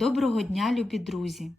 Доброго дня, любі друзі!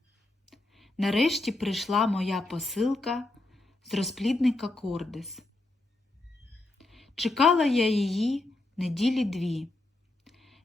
Нарешті прийшла моя посилка з розплідника Кордес. Чекала я її неділі дві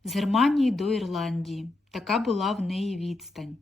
з Германії до Ірландії. Така була в неї відстань.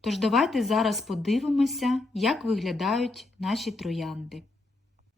Тож давайте зараз подивимося, як виглядають наші троянди.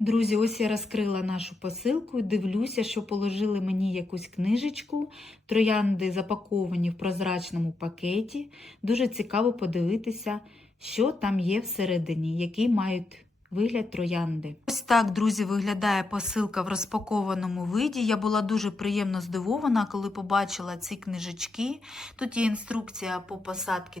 Друзі, ось я розкрила нашу посилку і дивлюся, що положили мені якусь книжечку. Троянди запаковані в прозрачному пакеті. Дуже цікаво подивитися, що там є всередині, який мають вигляд троянди. Ось так, друзі, виглядає посилка в розпакованому виді. Я була дуже приємно здивована, коли побачила ці книжечки. Тут є інструкція по посадці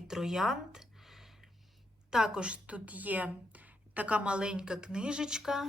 троянд. Також тут є така маленька книжечка,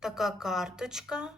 така карточка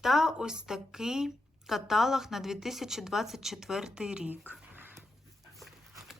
та ось такий каталог на 2024 рік.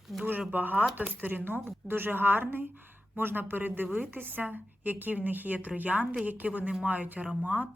Дуже багато сторінок, дуже гарний. Можна передивитися, які в них є троянди, які вони мають аромат.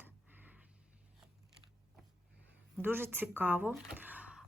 Дуже цікаво.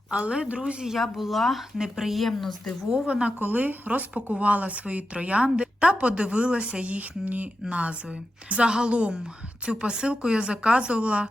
Але, друзі, я була неприємно здивована, коли розпакувала свої троянди та подивилася їхні назви. Загалом цю посилку я заказувала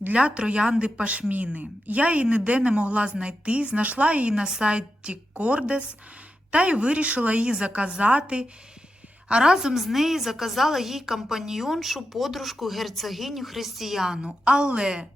для троянди пашміни. Я її ніде не могла знайти, знайшла її на сайті Кордес та й вирішила її заказати. А разом з нею заказала їй компаньйоншу, подружку герцогиню Християну. Але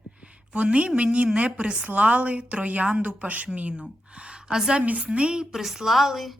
вони мені не прислали троянду пашміну, а замість неї прислали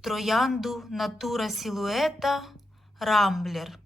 троянду Натура Сілуета Рамблер.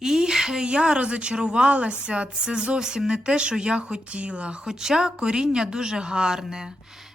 І я розочарувалася, це зовсім не те, що я хотіла. Хоча коріння дуже гарне,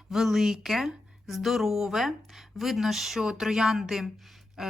велике, здорове. Видно, що троянди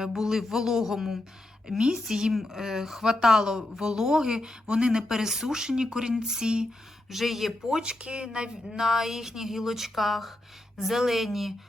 були в вологому місці, їм хватало вологи, вони не пересушені корінці, вже є почки на, на їхніх гілочках, зелені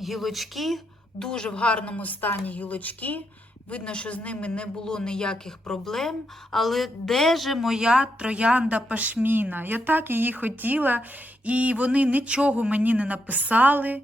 гілочки, дуже в гарному стані гілочки. Видно, що з ними не було ніяких проблем. Але де же моя троянда пашміна? Я так її хотіла, і вони нічого мені не написали.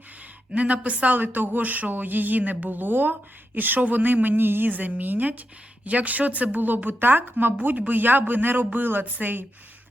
Не написали того, що її не було, і що вони мені її замінять. Якщо це було б так, мабуть, би я би не робила цей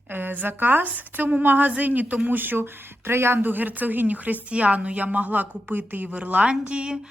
е, заказ в цьому магазині, тому що троянду герцогиню християну я могла купити і в Ірландії.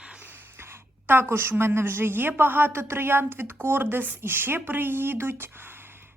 Також в мене вже є багато троянд від Кордес і ще приїдуть.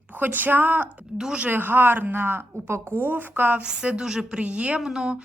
Хоча дуже гарна упаковка, все дуже приємно.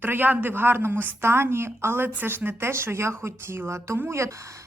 Троянди в гарному стані, але це ж не те, що я хотіла. Тому я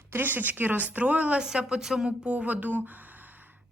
трішечки розстроїлася по цьому поводу.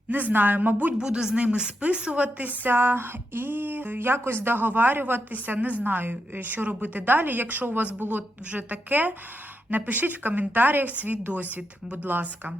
Не знаю, мабуть, буду з ними списуватися і якось договарюватися. Не знаю, що робити далі. Якщо у вас було вже таке, напишіть в коментарях свій досвід, будь ласка.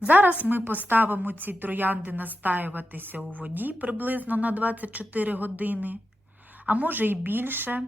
Зараз ми поставимо ці троянди настаюватися у воді приблизно на 24 години а може і більше.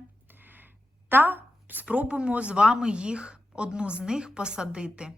Та спробуємо з вами їх, одну з них посадити.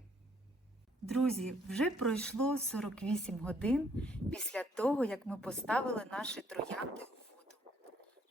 Друзі, вже пройшло 48 годин після того, як ми поставили наші троянди у воду.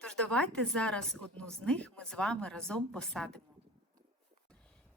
Тож давайте зараз одну з них ми з вами разом посадимо.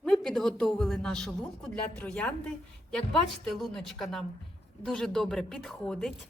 Ми підготовили нашу лунку для троянди. Як бачите, луночка нам дуже добре підходить.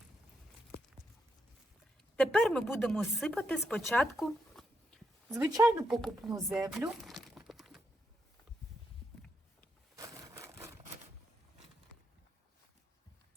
Тепер ми будемо сипати спочатку звичайну покупну землю.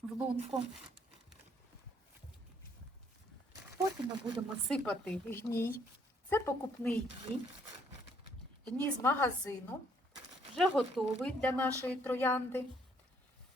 В лунку. Потім ми будемо сипати гній. Це покупний гній, гній з магазину, вже готовий для нашої троянди.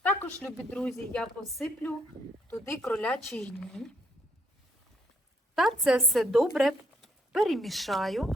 Також, любі друзі, я посиплю туди кролячий гній. Та це все добре перемішаю.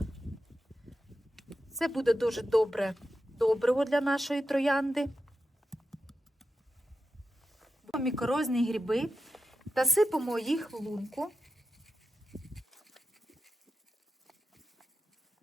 Це буде дуже добре добриво для нашої троянди. Мікорозні гриби та сипемо їх в лунку.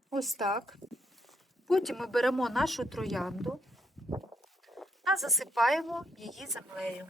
Ось так. Потім ми беремо нашу троянду та засипаємо її землею.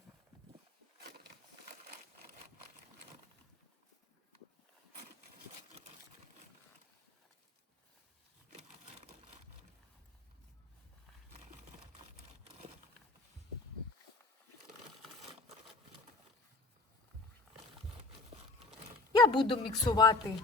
Я буду міксувати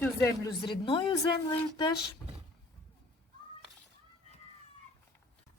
цю землю з рідною землею теж.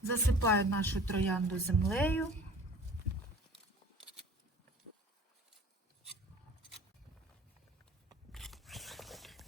Засипаю нашу троянду землею.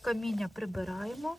Каміння прибираємо.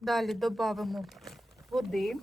Далі додамо води.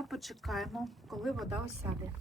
Та почекаємо, коли вода осяде.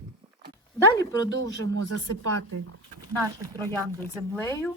Далі продовжуємо засипати нашу троянду землею.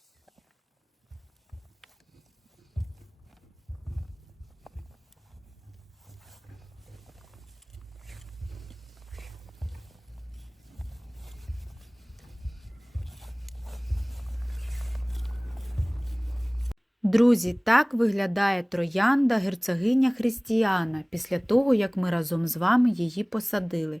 Друзі, так виглядає троянда герцогиня Христіана після того, як ми разом з вами її посадили.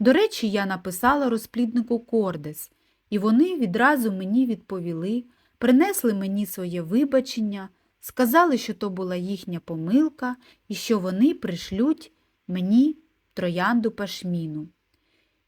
До речі, я написала розпліднику Кордес, і вони відразу мені відповіли, принесли мені своє вибачення, сказали, що то була їхня помилка і що вони пришлють мені троянду пашміну.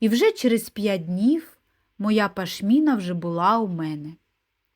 І вже через п'ять днів моя пашміна вже була у мене.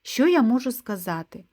Що я можу сказати?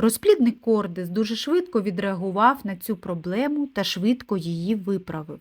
Розплідник Кордес дуже швидко відреагував на цю проблему та швидко її виправив.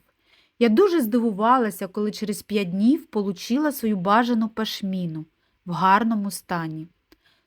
Я дуже здивувалася, коли через п'ять днів получила свою бажану пашміну в гарному стані.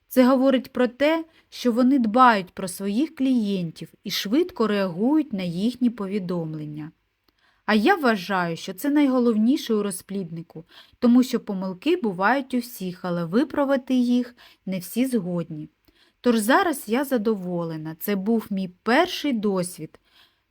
Це говорить про те, що вони дбають про своїх клієнтів і швидко реагують на їхні повідомлення. А я вважаю, що це найголовніше у розпліднику, тому що помилки бувають у всіх, але виправити їх не всі згодні. Тож зараз я задоволена. Це був мій перший досвід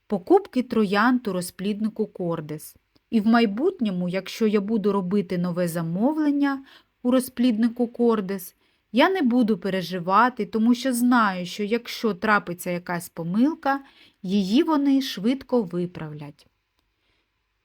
покупки троянд у розпліднику Кордес. І в майбутньому, якщо я буду робити нове замовлення у розпліднику Кордес, я не буду переживати, тому що знаю, що якщо трапиться якась помилка, її вони швидко виправлять.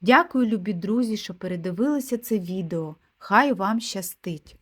Дякую, любі друзі, що передивилися це відео. Хай вам щастить!